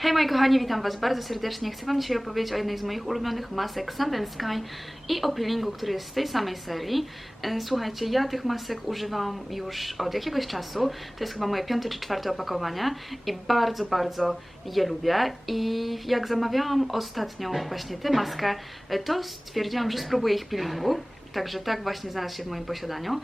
Hej moi kochani, witam Was bardzo serdecznie. Chcę Wam dzisiaj opowiedzieć o jednej z moich ulubionych masek Sand and Sky i o peelingu, który jest z tej samej serii. E, Słuchajcie, ja tych masek używam już od jakiegoś czasu. To jest chyba moje piąte czy czwarte opakowanie i bardzo, bardzo je lubię. I jak zamawiałam ostatnią właśnie tę maskę, e, to stwierdziłam, że spróbuję ich peelingu. Także tak właśnie znalazł się w moim posiadaniu.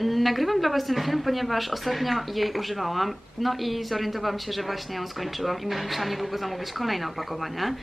Nagrywam dla Was ten film, ponieważ ostatnio jej używałam, no i zorientowałam się, że właśnie ją skończyłam i będę musiała niedługo zamówić kolejne opakowanie.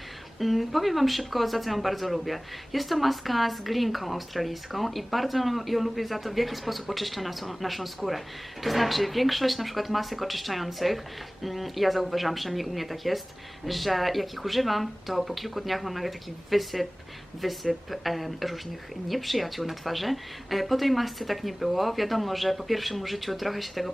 Mm, Powiem Wam szybko, za co ją bardzo lubię. Jest to maska z glinką australijską i bardzo ją lubię za to, w jaki sposób oczyszcza naszą, naszą skórę. To znaczy, większość na przykład masek oczyszczających, mm, ja zauważyłam, przynajmniej u mnie tak jest, że jak ich używam, to po kilku dniach mam nagle taki wysyp, wysyp em, różnych nieprzyjaciół na twarzy. E, Po tej masce tak nie było. Wiadomo, że po pierwszym użyciu trochę się tego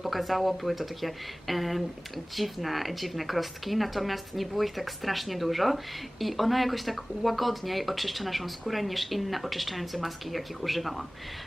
pokazało, były to takie em, dziwne, dziwne krostki, natomiast nie było ich tak strasznie dużo i ona jakoś tak łagodniej oczyszcza naszą skórę niż inne oczyszczające maski, jakich używałam.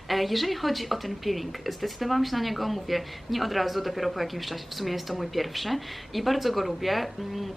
E, Jeżeli chodzi o ten peeling, zdecydowałam się na niego, mówię, nie od razu, dopiero po jakimś czasie, w sumie jest to mój pierwszy i bardzo go lubię. Mm,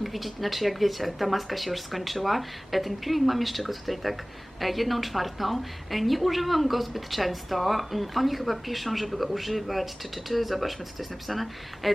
jak widzicie, znaczy jak wiecie, ta maska się już skończyła. E, Ten peeling mam jeszcze go tutaj tak e, jedną czwartą. E, Nie używam go zbyt często. Mm, Oni chyba piszą, żeby go używać, czy, czy, czy, zobaczmy co to jest napisane.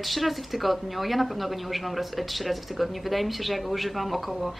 Trzy razy w tygodniu. Ja na pewno go nie używam raz, trzy razy w tygodniu. Wydaje mi się, że ja go używam około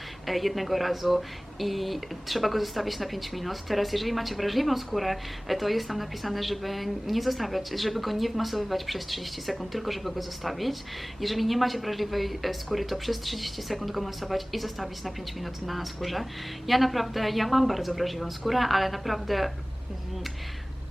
jednego razu i trzeba go zostawić na 5 minut. Teraz, jeżeli macie wrażliwą skórę, to jest tam napisane, żeby nie zostawiać, żeby go nie wmasowywać przez 30 sekund, tylko żeby go zostawić. Jeżeli nie macie wrażliwej skóry, to przez 30 sekund go masować i zostawić na 5 minut na skórze. Ja naprawdę, ja mam bardzo wrażliwą skórę, ale naprawdę mm,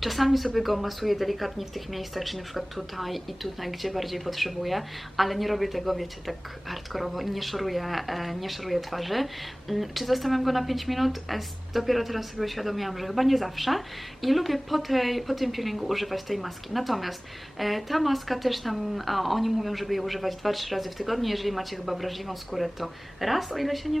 czasami sobie go masuję delikatnie w tych miejscach, czyli na przykład tutaj i tutaj, gdzie bardziej potrzebuję, ale nie robię tego, wiecie, tak hardkorowo nie szoruję, e, nie szoruję twarzy. Mm, Czy zostawiam go na 5 minut? E, Dopiero teraz sobie uświadomiłam, że chyba nie zawsze i lubię po, tej, po tym peelingu używać tej maski. Natomiast e, ta maska też tam, oni mówią, żeby jej używać 2-3 razy w tygodniu. Jeżeli macie chyba wrażliwą skórę, to raz, o ile się nie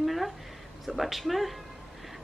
mylę. Zobaczmy.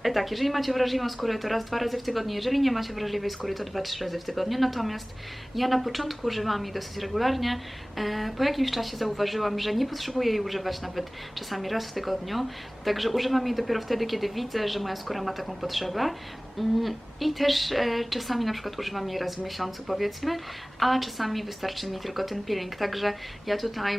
E, tak, jeżeli macie wrażliwą skórę, to raz, dwa razy w tygodniu. Jeżeli nie macie wrażliwej skóry, to dwa, trzy razy w tygodniu. Natomiast ja na początku używałam jej dosyć regularnie. E, po jakimś czasie zauważyłam, że nie potrzebuję jej używać nawet czasami raz w tygodniu. Także używam jej dopiero wtedy, kiedy widzę, że moja skóra ma taką potrzebę. Mm, I też e, czasami na przykład używam jej raz w miesiącu, powiedzmy, a czasami wystarczy mi tylko ten peeling. Także ja tutaj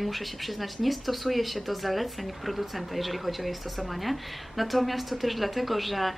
muszę się przyznać, nie stosuję się do zaleceń producenta, jeżeli chodzi o jej stosowanie. Natomiast to też dlatego, że e,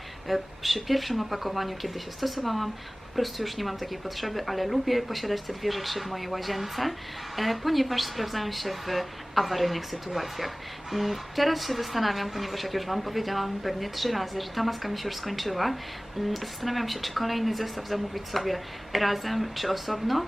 przy pierwszym opakowaniu, kiedy się stosowałam, po prostu już nie mam takiej potrzeby, ale lubię posiadać te dwie rzeczy w mojej łazience, e, ponieważ sprawdzają się w awaryjnych sytuacjach. Mm, Teraz się zastanawiam, ponieważ jak już Wam powiedziałam pewnie trzy razy, że ta maska mi się już skończyła, mm, zastanawiam się, czy kolejny zestaw zamówić sobie razem, czy osobno,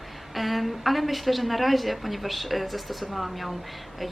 ale myślę, że na razie, ponieważ e, zastosowałam ją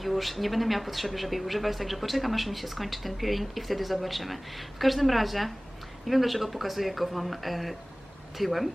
już, nie będę miała potrzeby, żeby jej używać, także poczekam, aż mi się skończy ten peeling i wtedy zobaczymy. W każdym razie, nie wiem dlaczego pokazuję go Wam e, tyłem,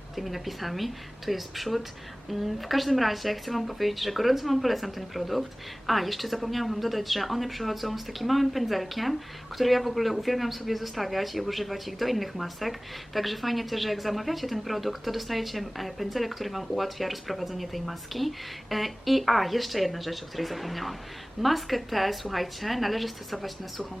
tymi napisami. Tu jest przód. Mm, W każdym razie chcę Wam powiedzieć, że gorąco Wam polecam ten produkt. A, jeszcze zapomniałam Wam dodać, że one przychodzą z takim małym pędzelkiem, który ja w ogóle uwielbiam sobie zostawiać i używać ich do innych masek. Także fajnie też, że jak zamawiacie ten produkt, to dostajecie e, pędzelek, który Wam ułatwia rozprowadzenie tej maski. E, I a, jeszcze jedna rzecz, o której zapomniałam. Maskę tę, słuchajcie, należy stosować na suchą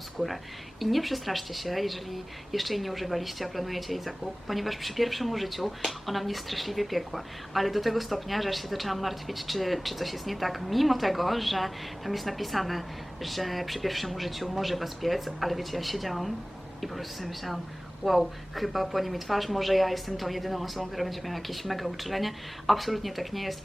skórę. I nie przestraszcie się, jeżeli jeszcze jej nie używaliście, a planujecie jej zakup, ponieważ przy pierwszym użyciu ona mnie straszliwie piekła. Ale do tego stopnia, że się zaczęłam martwić, czy, czy coś jest nie tak, mimo tego, że tam jest napisane, że przy pierwszym użyciu może Was piec, ale wiecie, ja siedziałam i po prostu sobie myślałam, wow, chyba płonie mi twarz, może ja jestem tą jedyną osobą, która będzie miała jakieś mega uczulenie. Absolutnie tak nie jest.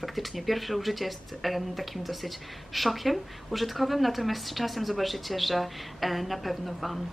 Faktycznie pierwsze użycie jest em, takim dosyć szokiem użytkowym, natomiast z czasem zobaczycie, że e, na pewno Wam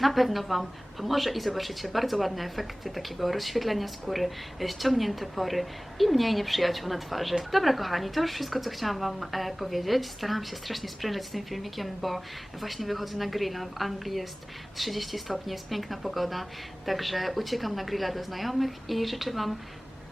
na pewno Wam pomoże i zobaczycie bardzo ładne efekty takiego rozświetlenia skóry, e, ściągnięte pory i mniej nieprzyjaciół na twarzy. Dobra kochani, to już wszystko co chciałam Wam e, powiedzieć. Starałam się strasznie sprężać z tym filmikiem, bo właśnie wychodzę na grilla. W Anglii jest 30 stopni, jest piękna pogoda, także uciekam na grilla do znajomych i życzę Wam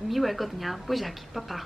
miłego dnia. Buziaki, pa pa!